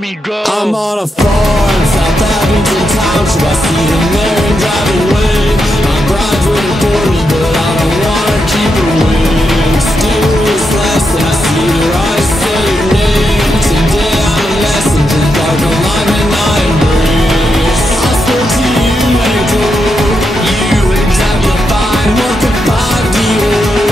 me go. I'm on a farm, South Abington Township.